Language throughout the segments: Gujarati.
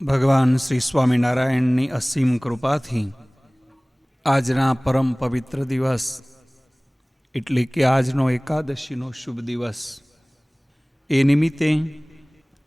ભગવાન શ્રી સ્વામિનારાયણની અસીમ કૃપાથી આજના પરમ પવિત્ર દિવસ, એટલે કે આજનો એકાદશીનો શુભ દિવસ, એ નિમિત્તે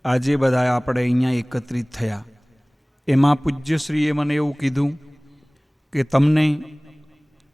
આજે બધા આપણે અહીંયા એકત્રિત થયા. એમાં પૂજ્યશ્રીએ મને એવું કીધું કે તમને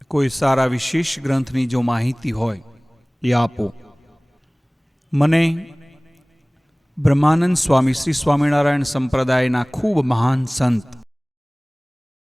કોઈ સારા વિશેષ ગ્રંથની જો માહિતી હોય, એ આપો. મને બ્રહ્માનંદ સ્વામી શ્રી સ્વામિનારાયણ સંપ્રદાયના ખૂબ મહાન સંત.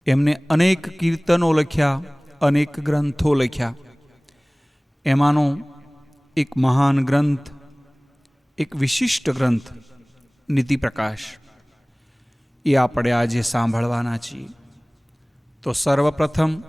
એમને અનેક કીર્તનો લખ્યા, અનેક ગ્રંથો લખ્યા. એમાંનો એક મહાન ગ્રંથ, એક વિશિષ્ટ ગ્રંથ, નીતિપ્રકાશ. એ આપણે આજે સાંભળવાના છીએ. તો સર્વપ્રથમ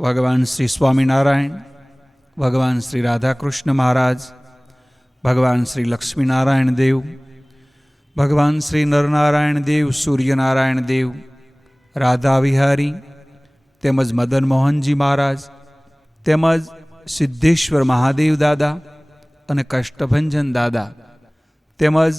ભગવાન શ્રી સ્વામિનારાયણ, ભગવાન શ્રી રાધાકૃષ્ણ મહારાજ ભગવાન શ્રી લક્ષ્મીનારાયણ દેવ, ભગવાન શ્રી નરનારાયણ દેવ, સૂર્યનારાયણ દેવ, રાધા વિહારી, તેમજ મદન મોહનજી મહારાજ, તેમજ સિદ્ધેશ્વર મહાદેવ દાદા અને કષ્ટભંજન દાદા, તેમજ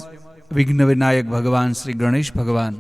વિઘ્ન વિનાયક ભગવાન શ્રી ગણેશ ભગવાન,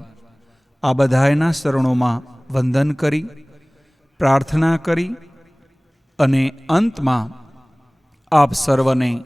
આ બધાયના શરણોમાં વંદન કરી, પ્રાર્થના કરી અને અંતમાં આપ સર્વને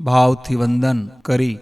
ભાવથી વંદન કરી.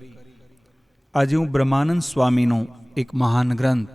આજે હું બ્રહ્માનંદ સ્વામીનો એક મહાન ગ્રંથ,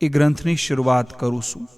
એ ગ્રંથની શરૂઆત કરું છું.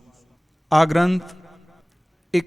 આ ગ્રંથ એક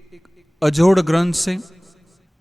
અજોડ ગ્રંથ છે.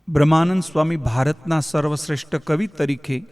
બ્રહ્માનંદ સ્વામી ભારતના સર્વશ્રેષ્ઠ કવિ તરીકે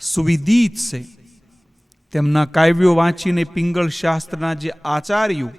સુવિદિત છે. તેમના કાવ્યો વાંચીને પિંગળ શાસ્ત્રના જે આચાર્યો,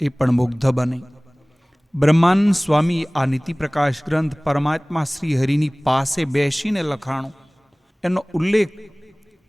એ પણ મુગ્ધ બને. બ્રહ્માનંદ સ્વામી આ નીતિપ્રકાશ ગ્રંથ પરમાત્મા શ્રી હરિની પાસે બેસીને લખાણો. એનો ઉલ્લેખ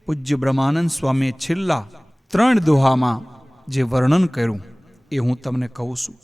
પૂજ્ય બ્રહ્માનંદ સ્વામીએ છેલ્લા ત્રણ દોહામાં જે વર્ણન કર્યું એ હું તમને કહું છું.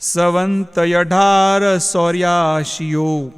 સવંત અઢાર સૌર્યાશિયો,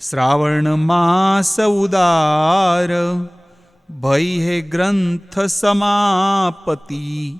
શ્રાવણ માસ ઉદાર, ભય હે ગ્રંથ સમાપતિ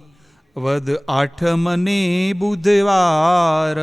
વદ આઠમને બુધવાર.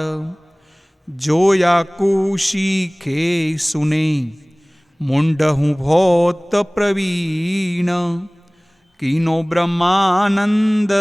જોયા કુશી ખે સુને મુંડ હું ભોત પ્રવીણ. કિનો બ્રહ્માનંદ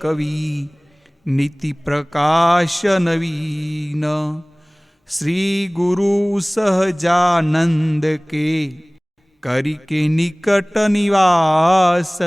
કવિ, નીતિ પ્રકાશ નવીન શ્રી ગુરુ સહજાનંદ કે, કરી કે નિકટ નિવાસ.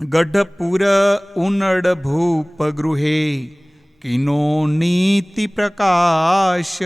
ગઢપુર ઉનડ ભૂપ ગૃહે કિનો નીતિ પ્રકાશ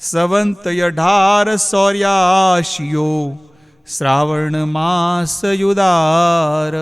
સવંત અઢાર સૌર્યાશિયો શ્રાવણ માસ યુદાર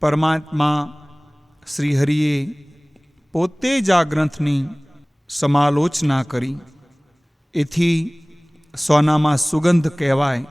પરમાત્મા શ્રીહરિએ પોતે જ આ ગ્રંથની સમાલોચના કરી. એથી સોનામાં સુગંધ કહેવાય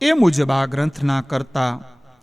એ મુજબ આ ગ્રંથના કરતા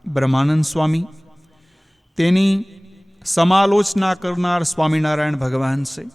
બ્રહ્માનંદ સ્વામી, તેની સમાલોચના કરનાર સ્વામિનારાયણ ભગવાન છે.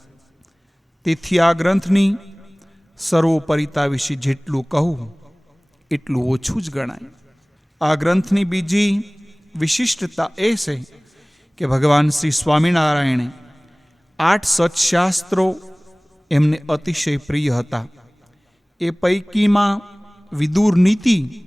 તેથી આ ગ્રંથની સર્વોપરિતા વિશે જેટલું કહું એટલું ઓછું જ ગણાય. આ ગ્રંથની બીજી વિશિષ્ટતા એ છે કે ભગવાન શ્રી સ્વામિનારાયણે આઠ સત્શાસ્ત્રો એમને અતિશય પ્રિય હતા. એ પૈકીમાં વિદુર નીતિ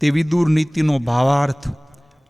તે દુર્નીતિનો નીતિનો ભાવાર્થ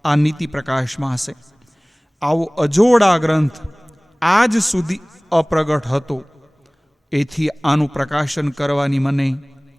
આ નીતિ પ્રકાશમાં હશે. આવો અજોડા ગ્રંથ આજ સુધી અપ્રગટ હતો. એથી આનું પ્રકાશન કરવાની મને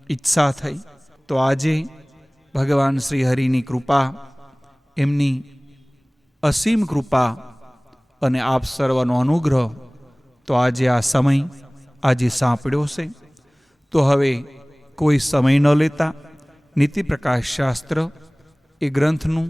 ઈચ્છા થઈ. તો આજે ભગવાન શ્રી હરિની કૃપા, એમની અસીમ કૃપા અને આપ સર્વનો અનુગ્રહ તો આજે આ સમય આજે સાંપડ્યો છે. તો હવે કોઈ સમય ન લેતા નીતિ પ્રકાશ શાસ્ત્ર એ ગ્રંથનું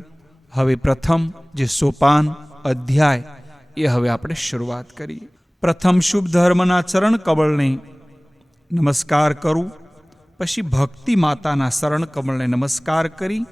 હવે પ્રથમ જે સોપાન અધ્યાય એ હવે આપણે શરૂઆત કરીએ. પ્રથમ શુભ ધર્મના ચરણ કમળને નમસ્કાર કરું, પછી ભક્તિ માતાના શરણ કમળને નમસ્કાર કરી,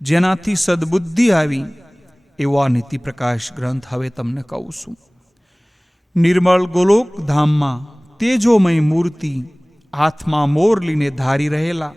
જેનાથી સદબુદ્ધિ આવી એવો આ નીતિ પ્રકાશ ગ્રંથ હવે તમને કહું છું. નિર્મળ ગોલોક ધામમાં તેજોમય મૂર્તિ હાથમાં મોરલીને ધારી રહેલા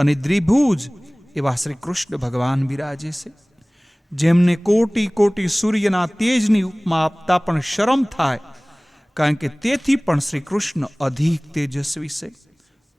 અને દ્વિભુજ એવા શ્રી કૃષ્ણ ભગવાન બિરાજે છે. જેમને કોટી કોટી સૂર્યના તેજની ઉપમા આપતા પણ શરમ થાય, કારણ કે તેથી પણ શ્રી કૃષ્ણ અધિક તેજસ્વી છે.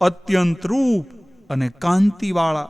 અત્યંત રૂપ અને કાંતિવાળા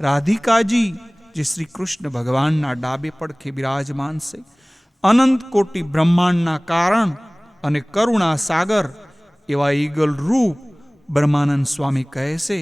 રાધિકાજી, જે શ્રી કૃષ્ણ ભગવાનના ડાબે પડખે બિરાજમાન છે. અનંત કોટી બ્રહ્માંડના કારણ અને કરુણા સાગર એવા ઈગલ રૂપ બ્રહ્માનંદ સ્વામી કહે છે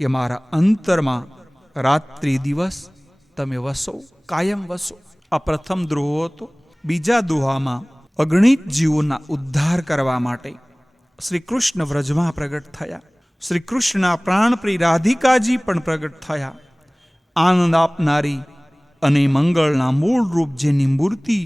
કે મારા અંતરમાં રાત્રિ દિવસ તમે વસો, કાયમ વસો. આ પ્રથમ દ્રોહ હતો. બીજા દુહામાં અગણિત જીવોના ઉદ્ધાર કરવા માટે શ્રી કૃષ્ણ વ્રજમાં પ્રગટ થયા. શ્રી કૃષ્ણના પ્રાણપ્રિય રાધિકાજી પણ પ્રગટ થયા. આનંદ આપનારી અને મંગળના મૂળ રૂપ જેની મૂર્તિ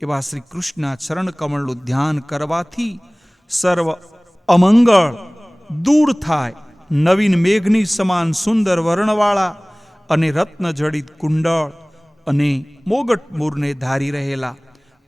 એવા શ્રી કૃષ્ણના ચરણ કમળનું ધ્યાન કરવાથી સર્વ અમંગળ દૂર થાય. નવીન મેઘની સમાન સુંદર વર્ણવાળા અને રત્નજડિત કુંડળ અને મોગટ મૂરને ધારી રહેલા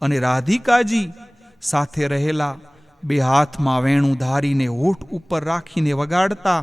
અને રાધિકાજી સાથે રહેલા બે હાથમાં વેણું ધારીને હોઠ ઉપર રાખીને વગાડતા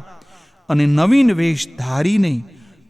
અને નવીન વેશ ધારીને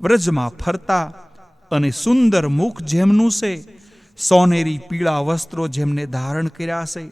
વ્રજમાં ફરતા અને સુંદર મુખ જેમનું છે, સોનેરી પીળા વસ્ત્રો જેમને ધારણ કર્યા છે,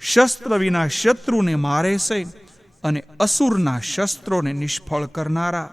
શસ્ત્ર વિના શત્રુને મારે છે અને અસુરના શસ્ત્રોને નિષ્ફળ કરનારા,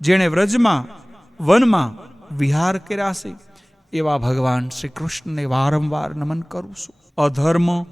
જેણે વ્રજમાં, વનમાં વિહાર કર્યા છે, એવા ભગવાન શ્રી કૃષ્ણને વારંવાર નમન કરું છું. અધર્મ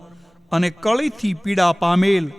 અને કળીથી પીડા પામેલ,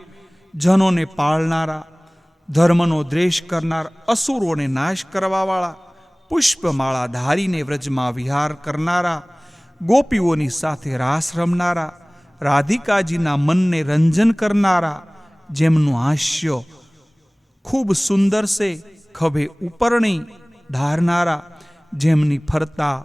જનોને પાળનારા, ધર્મનો દ્વેષ કરનાર અસુરોને નાશ કરવાવાળા, પુષ્પમાળા ધારીને વ્રજમાં વિહાર કરનારા, ગોપીઓની સાથે રાસ રમનારા, રાધિકાજીના મનને રંજન કરનારા જેમનું હાસ્ય ખૂબ સુંદર છે, ખભે ઉપરણી ધારનારા જેમની ફરતા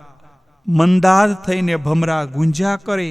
મંદાર થઈને ભમરા ગુંજ્યા કરે,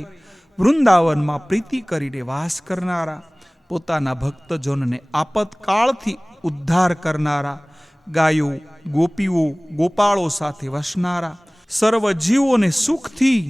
વૃંદાવનમાં પ્રીતિ કરીને વાસ કરનારા, પોતાના ભક્તજનને આપતકાળથી ઉદ્ધાર કરનારા, ગાયો, ગોપીઓ, ગોપાળો સાથે વસનારા, સર્વ જીવોને સુખથી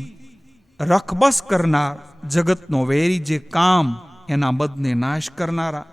રખબસ કરનાર જગતનો વેરી જે કામ એના મદને નાશ કરનારા,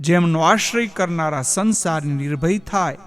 જેમનો આશ્રય કરનારા સંસારની નિર્ભય થાય,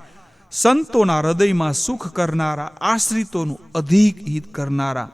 સંતોના હૃદયમાં સુખ કરનારા, આશ્રિતોનું અધિક હિત કરનારા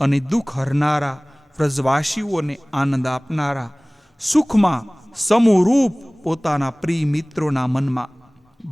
અને દુઃખ હરનારા, વ્રજવાસીઓને આનંદ આપનારા, સુખમાં સમૂહરૂપ પોતાના પ્રિય મિત્રોના મનમાં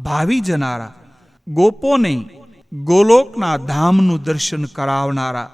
ભાવી જનારા, ગોપોને ગોલોકના ધામનું દર્શન કરાવનારા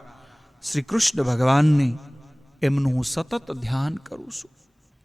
શ્રી કૃષ્ણ ભગવાનને એમનું હું સતત ધ્યાન કરું છું.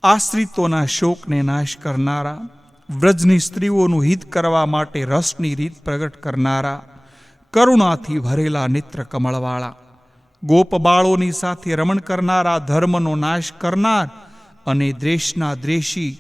આશ્રિતોના શોકને નાશ કરનારા, વ્રજની સ્ત્રીઓનું હિત કરવા માટે રસની રીત પ્રગટ કરનારા, કરુણાથી ભરેલા નેત્ર કમળવાળા, ગોપબાળોની સાથે રમણ કરનારા ધર્મનો નાશ કરનાર અને દ્રેશના દ્રેશી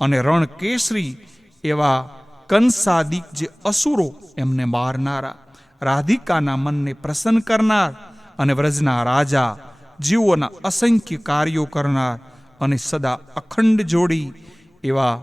અને રણ કેસરી એવા કંસાદિક જે અસુરો એમને મારનારા, રાધિકાના મનને પ્રસન્ન કરનાર અને વ્રજના રાજા જીવોના અસંખ્ય કાર્યો કરનાર અને સદા અખંડ જોડી એવા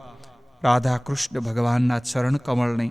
રાધા કૃષ્ણ ભગવાનના ચરણ કમળને,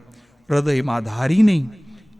હૃદયમાં ધારીને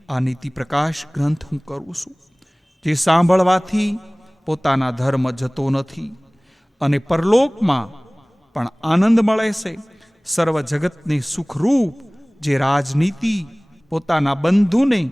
આ નીતિ પ્રકાશ ગ્રંથ હું કરું છું. જે સાંભળવાથી પોતાના ધર્મ જતો નથી અને પરલોકમાં પણ આનંદ મળે છે. સર્વ જગતને સુખરૂપ જે રાજનીતિ પોતાના બંધુને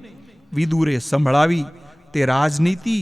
વિદુરે સંભળાવી તે રાજનીતિ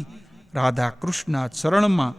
રાધા કૃષ્ણના ચરણમાં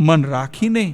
મન રાખીને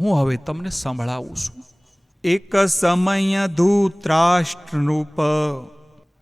હું હવે તમને સંભળાવું છું. એક સમય ધૂત્રાષ્ટ્રરૂપ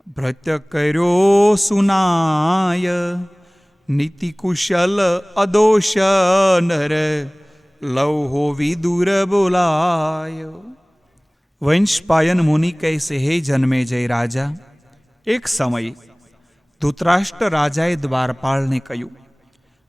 ભ્રત કર્યો સુનાય નીતિ કુશલ અદોષ નર લૌહો વિદુર બોલાય. વંશપાયન મુનિ કહેશે, હે જન્મે જય રાજા. એક સમયે ધૂતરાષ્ટ્ર રાજાએ દ્વારપાળને કહ્યું,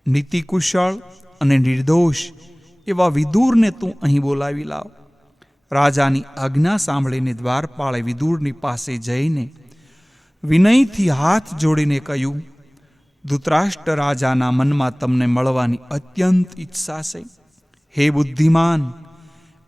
નીતિકુશળ અને નિર્દોષ એવા વિદુરને તું અહીં બોલાવી લાવ. રાજાની આજ્ઞા સાંભળીને દ્વારપાળે વિદુરની પાસે જઈને વિનયથી હાથ જોડીને કહ્યું, ધૃતરાષ્ટ્ર રાજાના મનમાં તમને મળવાની અત્યંત ઈચ્છા છે. હે બુદ્ધિમાન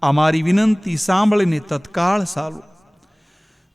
અમારી વિનંતી સાંભળીને તત્કાળ સાલું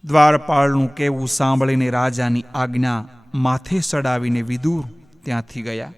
દ્વારપાળનું કહેવું સાંભળીને રાજાની આજ્ઞા માથે સડાવીને વિદુર ત્યાંથી ગયા.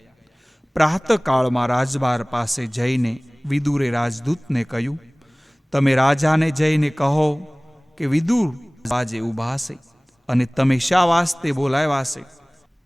પ્રાતકાળમાં રાજબાર પાસે જઈને વિદુરે રાજદૂતને કહ્યું, તમે રાજાને જઈને કહો કે વિદુર આજે ઊભા છે અને તમે શા વાસ્તે બોલાવ્યા છે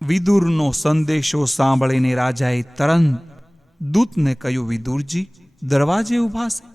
વિદુરનો સંદેશો સાંભળીને રાજાએ તરંત દૂતને કહ્યું, વિદુરજી, દરવાજે ઊભા છે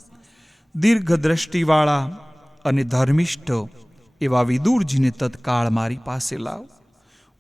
દીર્ઘ દ્રષ્ટિવાળા અને ધર્મિષ્ઠ એવા વિદુરજીને તત્કાળ મારી પાસે લાવ.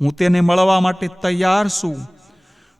હું તેને મળવા માટે તૈયાર છું.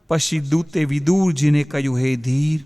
પછી દૂતે વિદુરજીને કહ્યું, હે ધીર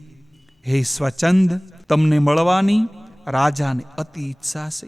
હે સ્વચંદ, તમને મળવાની રાજાને અતિ ઈચ્છા છે.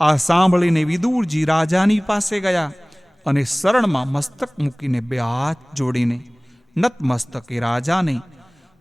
આ સાંભળીને વિદુરજી રાજાની પાસે ગયા અને શરણમાં મસ્તક મૂકીને બે હાથ જોડીને નતમસ્તકે રાજાને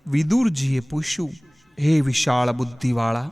વિદુરજીએ પૂછ્યું, હે વિશાળ બુદ્ધિવાળા,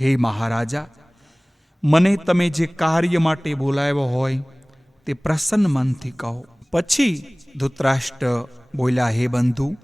હે મહારાજા, મને તમે જે કાર્ય માટે બોલાવ્યો હોય તે પ્રસન્ન મનથી કહો. પછી ધૃતરાષ્ટ્ર બોલ્યા, હે બંધુ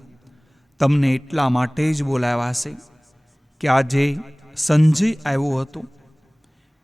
તમને એટલા માટે જ બોલાવ્યા છે કે આજે સંજય આવ્યો હતો.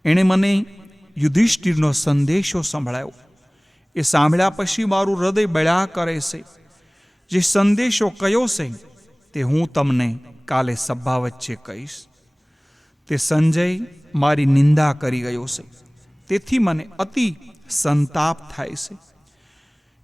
એણે મને યુધિષ્ઠિરનો સંદેશો સંભળાયો. એ સાંભળ્યા પછી મારું હૃદય બળ્યા કરે છે. જે સંદેશો કયો છે તે હું તમને કાલે સભા વચ્ચે કહીશ. તે સંજય મારી નિંદા કરી ગયો છે. તેથી મને અતિ સંતાપ થાય છે.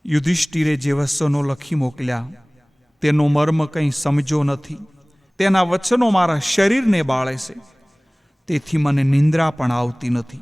યુધિષ્ઠિરે જે વસ્તુનો લખી મોકલ્યા તેનો મર્મ કંઈ સમજો નથી. તેના વચનો મારા શરીરને બાળે છે. તેથી મને નિંદ્રા પણ આવતી નથી.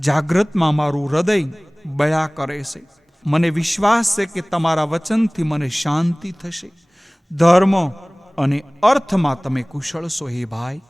જાગ્રતમાં મારું હૃદય બયા કરે છે. મને વિશ્વાસ છે કે તમારા વચનથી મને શાંતિ થશે. ધર્મ અને અર્થમાં તમે કુશળ છો, હે ભાઈ.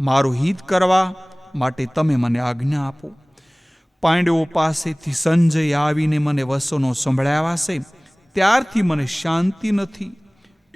મારું હિત કરવા માટે તમે મને આજ્ઞા આપો. પાંડવો પાસેથી સંજય આવીને મને વસનો સંભળાવાશે ત્યારથી મને શાંતિ નથી.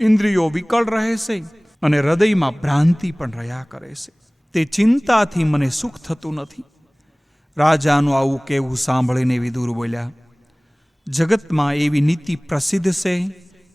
ઇન્દ્રિયો વિકળ રહે છે અને હૃદયમાં ભ્રાંતિ પણ રહ્યા કરે છે. તે ચિંતાથી મને સુખ થતું નથી. રાજાનું આવું કહેવું સાંભળીને વિદુર બોલ્યા, જગતમાં એવી નીતિ પ્રસિદ્ધ છે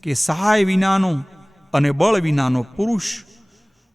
કે સહાય વિનાનો અને બળ વિનાનો પુરુષ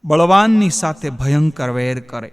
બળવાનની સાથે ભયંકર વેર કરે.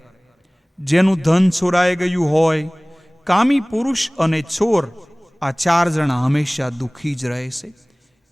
જેનું ધન છોડાઈ ગયું હોય, કામી પુરુષ અને ચોર આ ચાર જણા હંમેશા દુઃખી જ રહે છે.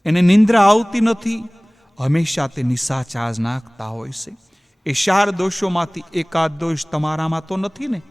એને નિંદ્રા આવતી નથી હંમેશા તે નિશાચાર નાખતા હોય છે. એ ચાર દોષોમાંથી એકાદ દોષ તમારામાં તો નથી ને?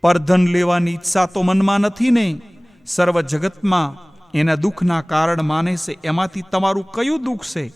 પરધન લેવાની ઈચ્છા તો મનમાં નથી ને? સર્વ જગતમાં એના દુઃખના કારણ માને છે. એમાંથી તમારું કયું દુઃખ છે?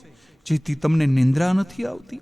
જેથી તમને નિંદ્રા નથી આવતી?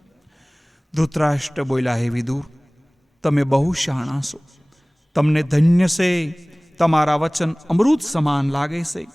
ધૃતરાષ્ટ્ર બોલ્યા, હે વિદુર, તમે બહુ શાણા છો. તમને ધન્ય છે. તમારા વચન અમૃત સમાન લાગે છે.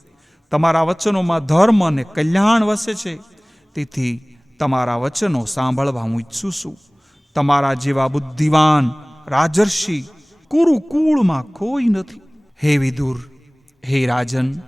તમારા વચનોમાં ધર્મ અને કલ્યાણ વસે છે. તેથી તમારા વચનો સાંભળવા હું ઈચ્છું છું. તમારા જેવા બુદ્ધિવાન, રાજર્ષિ કુરુકુળમાં કોઈ નથી. હે વિદુર, હે રાજન,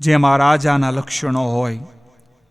જેમાં રાજાના લક્ષણો હોય,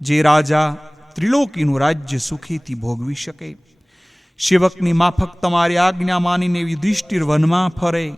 જે રાજા ત્રિલોકીનું રાજ્ય સુખીથી ભોગવી શકે. શિવકની માફક તમારી આજ્ઞા માનીને યુધિષ્ઠિર વનમાં ફરે.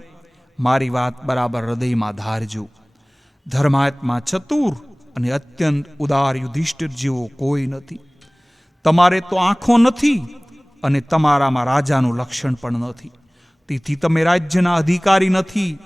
મારી વાત બરાબર હૃદયમાં ધારજો. ધર્માત્મા ચતુર અને અત્યંત ઉદાર યુધિષ્ઠિર જેવો કોઈ નથી. તમારે તો આંખો નથી અને તમારામાં રાજાનું લક્ષણ પણ નથી. તેથી તમે રાજ્યના અધિકારી નથી.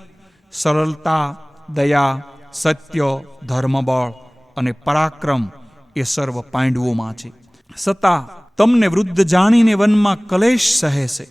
સરળતા, દયા, સત્ય, ધર્મબળ અને પરાક્રમ એ સર્વ પાંડવોમાં છે. સતા તમને વૃદ્ધ જાણીને વનમાં કલેશ સહેશે.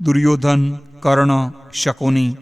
દુર્યોધન, કર્ણ, શકુની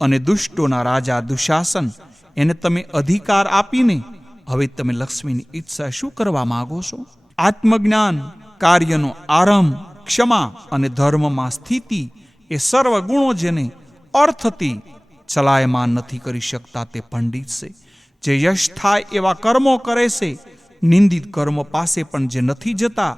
અને દુષ્ટોના રાજા, દુશાસન એને તમે અધિકાર આપીને હવે તમે લક્ષ્મીની ઈચ્છા શું કરવા માંગો છો? આત્મજ્ઞાન, કાર્યનો આરંભ, ક્ષમા અને ધર્મમાં સ્થિતિ એ સર્વ ગુણો જેને અર્થથી ચલાયમાન નથી કરી શકતા તે પંડિત છે. જે યશ થાય એવા કર્મો કરે છે, નિંદિત કર્મ પાસે પણ જે નથી જતા,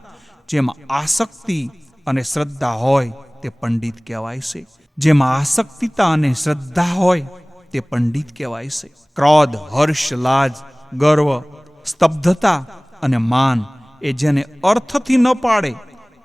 જેમાં આસક્તિ અને શ્રદ્ધા હોય તે પંડિત કહેવાય છે. જેમાં આસક્તિતા અને શ્રદ્ધા હોય તે પંડિત કહેવાય છે. ક્રોધ, હર્ષ, લાજ ગર્વ, સ્તબ્ધતા અને માન એ જેને અર્થથી ન પાડે,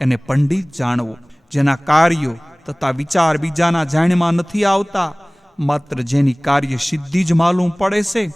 એને પંડિત જાણવો. જેના કાર્યો તથા વિચાર બીજાના જાણમાં નથી આવતા, માત્ર જેની કાર્ય સિદ્ધિ જ માલુમ પડે છે,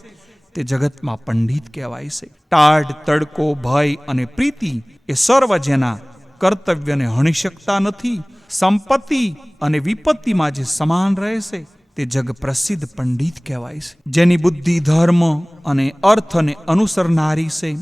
તે જગતમાં પંડિત કહેવાય છે. ટાઢ, તડકો, ભય અને પ્રીતિ એ સર્વ જેના કર્તવ્યને હણી શકતા નથી. સંપત્તિ અને વિપત્તિમાં જે સમાન રહે છે તે જગ પ્રસિદ્ધ પંડિત કહેવાય છે, જેની બુદ્ધિ, ધર્મ અને અર્થને અનુસરનારી છે,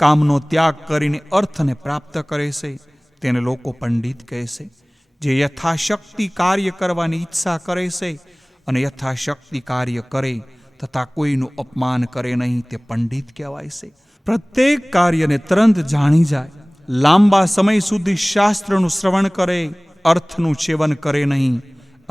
કામનો ત્યાગ કરીને અર્થને પ્રાપ્ત કરે છે, તેને લોકો પંડિત કહે છે, જે યથાશક્તિ કાર્ય કરવાની ઈચ્છા કરે છે અને યથાશક્તિ કાર્ય કરે તથા કોઈનું અપમાન કરે નહીં, તે પંડિત કહેવાય છે. પ્રત્યેક કાર્યને તરંત જાણી જાય, લાંબા સમય સુધી શાસ્ત્રનું શ્રવણ કરે, અર્થનું સેવન કરે નહીં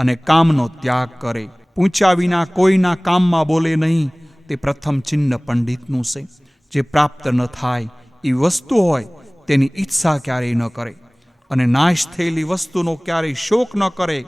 અને કામનો ત્યાગ કરે. પૂછ્યા વિના કોઈના કામમાં બોલે નહીં. તે પ્રથમ ચિહ્ન પંડિતનું છે. જે પ્રાપ્ત ન થાય એ વસ્તુ હોય, તેની ઈચ્છા ક્યારેય ન કરે. અને નાશ થયેલી વસ્તુનો ક્યારેય શોક ન કરે.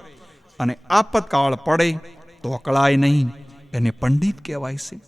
અને આપતકાળ પડે, તો અકળાય નહીં. એને પંડિત કહેવાય છે.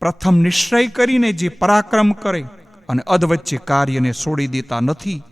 પ્રથમ નિશ્ચય કરીને જે પરાક્રમ કરે અને અધવચ્ચે કાર્યને છોડી દેતા નથી,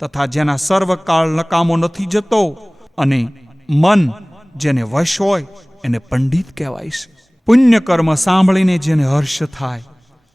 તથા જેના સર્વકાળ નકામો નથી જતો, અને મન જેને વશ હોય એને પંડિત કહેવાય છે. પુણ્ય કર્મ સાંભળીને જેને હર્ષ થાય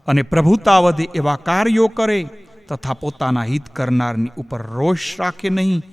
અને પ્રભુતા વધે એવા કાર્યો કરે તથા પોતાના હિત કરનારની ઉપર રોષ રાખે નહીં,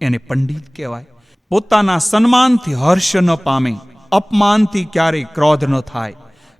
એને પંડિત કહેવાય. પોતાના સન્માનથી હર્ષ ન પામે, અપમાનથી ક્યારેય ક્રોધ ન થાય.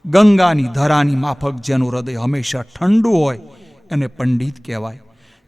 ગંગાની ધરાની માફક જેનું હૃદય હંમેશા ઠંડુ હોય, એને પંડિત કહેવાય,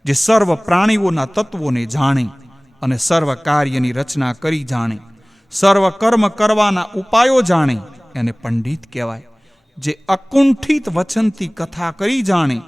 જે સર્વ પ્રાણીઓના તત્વોને જાણે. અને સર્વ કાર્યની રચના કરી જાણે. સર્વ કર્મ કરવાના ઉપાયો જાણે, એને પંડિત કહેવાય. જે અકુંઠિત વચનથી કથા કરી જાણે,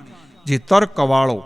જે તર્કવાળો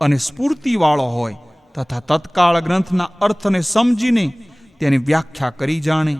અને સ્ફૂર્તિવાળો હોય તથા તત્કાળ ગ્રંથના અર્થને સમજીને તેની વ્યાખ્યા કરી જાણે.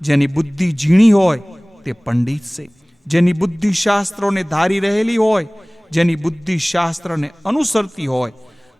જેની બુદ્ધિ ઝીણી હોય, તે પંડિત છે. જેની બુદ્ધિ શાસ્ત્રોને ધારી રહેલી હોય, જેની બુદ્ધિ શાસ્ત્રને અનુસરતી હોય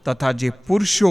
તથા જે પુરુષો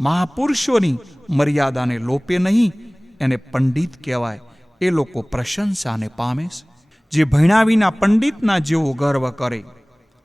મહાપુરુષોની મર્યાદાને લોપે નહીં, એને પંડિત કહેવાય. એ લોકો પ્રશંસાને પામે છે. જે ભણ્યા વિના પંડિતના જેવો ગર્વ કરે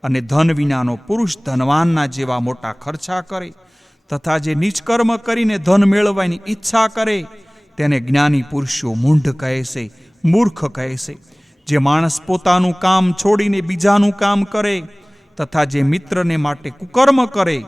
અને ધન વિનાનો પુરુષ ધનવાનના જેવા મોટા ખર્ચા કરે તથા જે નિષ્કર્મ કરીને ધન મેળવવાની ઈચ્છા કરે, તેને જ્ઞાની પુરુષો મૂંઢ કહે છે, મૂર્ખ કહે છે. જે માણસ પોતાનું કામ છોડીને બીજાનું કામ કરે તથા જે મિત્રને માટે કુકર્મ કરે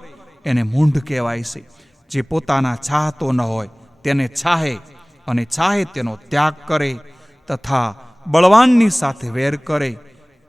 એને મૂંઢ કહેવાય છે. જે પોતાના ચાહતો ન હોય, તેને ચાહે અને ચાહે તેનો ત્યાગ કરે તથા બળવાનની સાથે વેર કરે.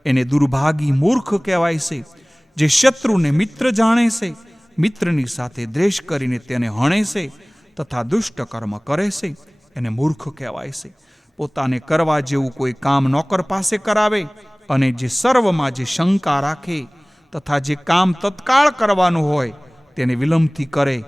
એને દુર્ભાગી મૂર્ખ કહેવાય છે. જે શત્રુને મિત્ર જાણે છે, મિત્રની સાથે દ્વેષ કરીને તેને હણે છે તથા દુષ્ટ કર્મ કરે છે, એને મૂર્ખ કહેવાય છે. પોતાને કરવા જેવું કોઈ કામ નોકર પાસે કરાવે અને જે સર્વમાં જે શંકા રાખે તથા જે કામ તત્કાળ કરવાનું હોય તેને વિલંબથી કરે.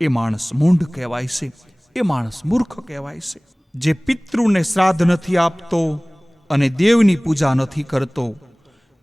એ માણસ મૂંઢ કહેવાય છે. એ માણસ મૂર્ખ કહેવાય છે. જે પિતૃને શ્રાદ્ધ નથી આપતો અને દેવની પૂજા નથી કરતો,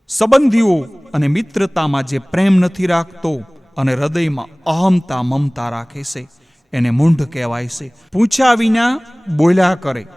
સંબંધીઓ અને મિત્રતામાં જે પ્રેમ નથી રાખતો અને હૃદયમાં અહમતા મમતા રાખે છે, એને મૂંઢ કહેવાય છે. પૂછ્યા વિના બોલ્યા કરે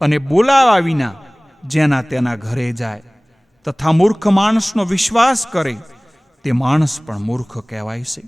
અને બોલાવા વિના જેના તેના ઘરે જાય. તથા મૂર્ખ માણસનો વિશ્વાસ કરે, તે માણસ પણ મૂર્ખ કહેવાય છે.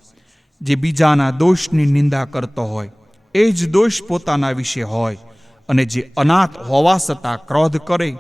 જે બીજાના દોષની નિંદા કરતો હોય, એ જ દોષ પોતાના વિશે હોય અને જે અનાથ હોવા છતાં ક્રોધ કરે,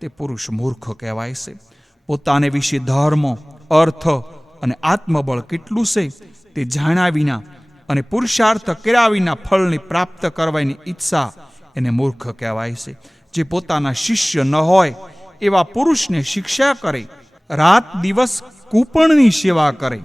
તે પુરુષ મૂર્ખ કહેવાય છે. પોતાને વિશે ધર્મ, અર્થ અને આત્મબળ કેટલું છે, તે જાણ્યા વિના અને પુરુષાર્થ કર્યા વિના ફળને પ્રાપ્ત કરવાની ઈચ્છા એને મૂર્ખ કહેવાય છે. જે પોતાના શિષ્ય ન હોય, એવા પુરુષને શિક્ષા કરે, રાત દિવસ કૂપણની સેવા કરે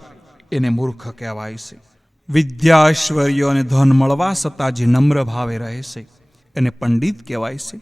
એને મૂર્ખ કહેવાય છે. વિદ્યા ઐશ્વર્ય અને ધન મળવા છતાં જે નમ્ર ભાવે રહે છે. એને પંડિત કહેવાય છે.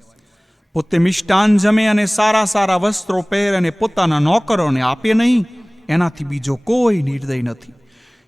પોતે મિષ્ટાન જમે અને સારા સારા વસ્ત્રો પહેર અને પોતાના નોકરોને આપે નહીં, એનાથી બીજો કોઈ નિર્દય નથી.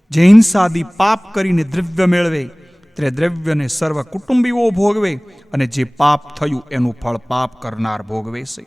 જે હિંસાદી પાપ કરીને દ્રવ્ય મેળવે તે દ્રવ્યને સર્વ કુટુંબીઓ ભોગવે અને જે પાપ થયું એનું ફળ પાપ કરનાર ભોગવે છે.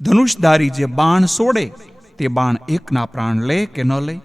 ધનુષધારી જે બાણ સોડે, તે બાણ એકના પ્રાણ લે કે ન લે?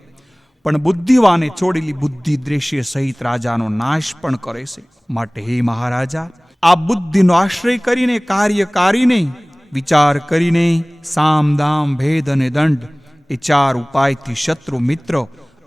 પણ બુદ્ધિવાને છોડેલી બુદ્ધિ દ્રશ્ય સહિત રાજાનો નાશ પણ કરે છે. માટે હે મહારાજા, આ બુદ્ધિનો આશ્રય કરીને કાર્ય કરીને, વિચાર કરીને સામ દામ ભેદ અને દંડ, એ ચાર ઉપાયથી શત્રુ મિત્ર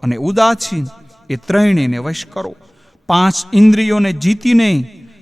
અને ઉદાસીન, એ ત્રણેયને વશ કરો. પાંચ ઇન્દ્રિયોને જીતીને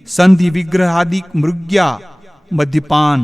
સંધિ વિગ્રહ આદિક મૃગ્યા, મદ્યપાન,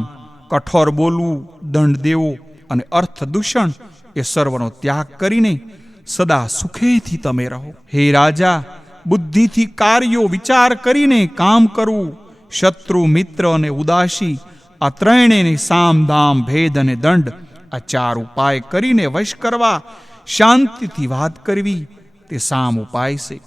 કઠોર બોલવું, દંડ દેવો અને અર્થ દૂષણ એ સર્વનો ત્યાગ કરીને સદા સુખેથી તમે રહો. હે રાજા, બુદ્ધિથી કાર્યો વિચાર કરીને કામ કરવું. શત્રુ મિત્ર અને ઉદાસી, આ ત્રણેયને સામધામ ભેદ અને દંડ, આ ચાર ઉપાય કરીને વશ કરવા, શાંતિથી વાત કરવી, તે સામ ઉપાય છે.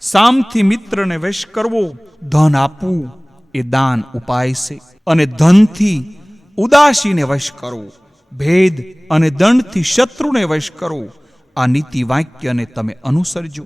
સામથી મિત્રને વશ કરવો, ધન આપવું, એ દાન ઉપાય છે. અને ધનથી ઉદાસીને વશ કરવું, ભેદ અને દંડથી શત્રુને વશ કરવું આ નીતિ વાક્યને તમે અનુસરજો.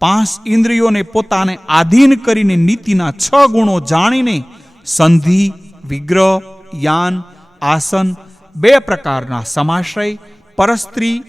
પાંચ ઇન્દ્રિયોને પોતાને આધીન કરીને નીતિના છ ગુણો જાણીને સંધિ, વિગ્રહ, યાન, આસન બે પ્રકારના સમાશ્રય, પરસ્ત્રી,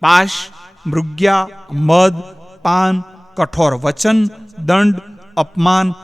પાશ, મૃગ્યા, મદ, પાન, કઠોર વચન, દંડ, અપમાન,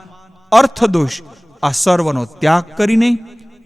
અર્થદોષ આ સર્વનો ત્યાગ કરીને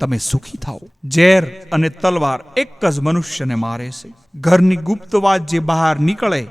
તમે સુખી થાઓ. ઝેર અને તલવાર એક જ મનુષ્યને મારે છે. ઘરની ગુપ્ત વાત જે બહાર નીકળે,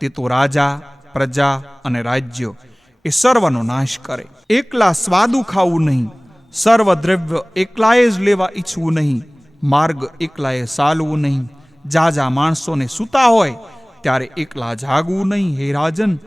તે તો રાજા, પ્રજા અને રાજ્યો એ સર્વનો નાશ કરે. એકલા સ્વાદુ ખાવું નહીં સર્વ દ્રવ્ય એકલાએ જ લેવા ઈચ્છવું નહીં, માર્ગ એકલાએ ચાલવું નહીં. જાજા માણસોને સૂતા હોય, ત્યારે એકલા જાગવું નહીં, હે રાજન.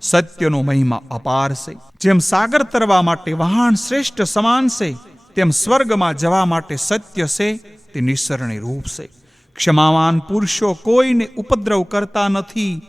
સત્યનો મહિમા અપાર છે. જેમ સાગર તરવા માટે વહાણ શ્રેષ્ઠ સમાન છે તેમ સ્વર્ગમાં જવા માટે સત્ય છે, તે નિસરણી રૂપ છે. ક્ષમાવાન પુરુષો કોઈને ઉપદ્રવ કરતા નથી,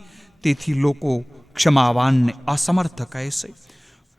તેથી લોકો ક્ષમાવાનને અસમર્થ કહે છે.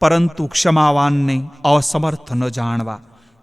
પરંતુ ક્ષમાવાનને અસમર્થ ન જાણવા.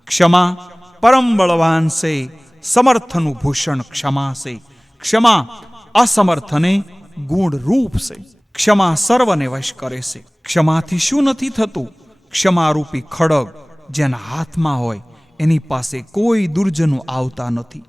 ક્ષમા પરમ બળવાન છે, સમર્થનું ભૂષણ ક્ષમા છે. ક્ષમા અસમર્થને ગુણ રૂપ છે. ક્ષમા સર્વને વશ કરે છે. ક્ષમાથી શું નથી થતું? ક્ષમારૂપી ખડગ જેના હાથમાં હોય, એની પાસે કોઈ દુર્જનો આવતા નથી.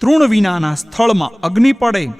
તૃણ વિનાના સ્થળમાં અગ્નિ પડે,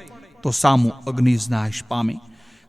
તો સામું અગ્નિ જ નાશ પામે.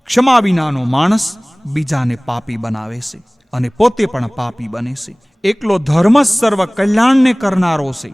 ક્ષમા વિનાનો માણસ બીજાને પાપી બનાવે છે અને પોતે પણ પાપી બને છે. એકલો ધર્મ સર્વ કલ્યાણને કરનારો છે.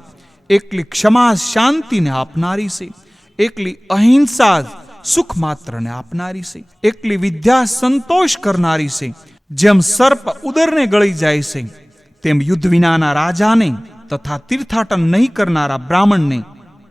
એકલી ક્ષમા શાંતિને આપનારી છે. એકલી અહિંસા સુખ માત્રને આપનારી છે. એકલી વિદ્યા સંતોષ કરનારી છે. જેમ સર્પ ઉદરને ગળી જાય છે તેમ યુદ્ધ વિનાના રાજાને તથા તીર્થાટન નહીં કરનારા બ્રાહ્મણને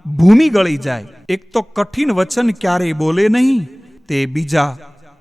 ભૂમિ ગળી જાય. એક તો કઠિન વચન ક્યારેય બોલે નહીં, તે બીજા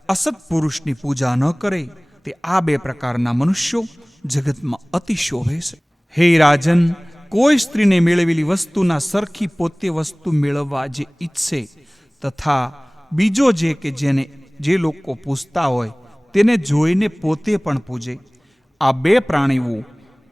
અસત પુરુષની પૂજા ન કરે. તે આ બે પ્રકારના મનુષ્યો જગતમાં અતિ શોભે છે. હે રાજન, કોઈ સ્ત્રીને મેળવેલી વસ્તુના સરખી પોતે વસ્તુ મેળવવા જે ઈચ્છે તથા બીજો જે કે જેને જે લોકો પૂછતા હોય, તેને જોઈને પોતે પણ પૂજે. આ બે પ્રાણીઓ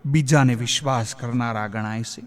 બીજાને વિશ્વાસ કરનારા ગણાય છે.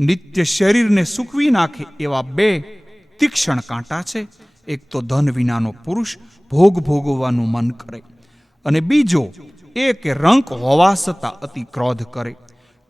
નિત્ય શરીરને સૂકવી નાખે એવા બે તીક્ષણ કાંટા છે. એક તો ધન વિનાનો પુરુષ ભોગ ભોગવવાનું મન કરે અને બીજો એ કે રંક હોવા છતાં અતિ ક્રોધ કરે.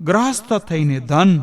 ગ્રહસ્થ થઈને ધન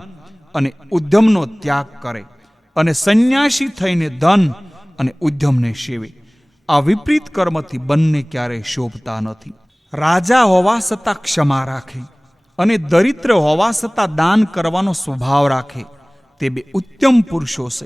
અને ઉદ્યમનો ત્યાગ કરે અને સંન્યાસી થઈને ધન અને ઉદ્યમને સેવે. આ વિપરીત કર્મથી બંને ક્યારેય શોભતા નથી. રાજા હોવા છતાં ક્ષમા રાખે. અને દરિદ્ર હોવા છતાં દાન કરવાનો સ્વભાવ રાખે. તે બે ઉત્તમ પુરુષો છે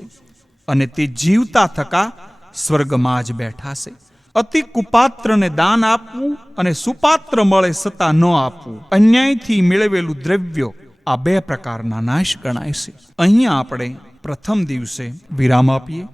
અને તે જીવતા થકા સ્વર્ગમાં જ બેઠા છે. અતિ કુપાત્રને દાન આપવું અને સુપાત્ર મળે છતાં ન આપવું. અન્યાયથી મેળવેલું દ્રવ્યો આ બે પ્રકારના નાશ ગણાય છે. અહીંયા આપણે પ્રથમ દિવસે વિરામ આપીએ.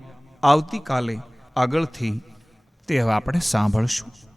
આવતીકાલે આગળથી તે હવે આપણે સાંભળશું.